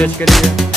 Let's get it.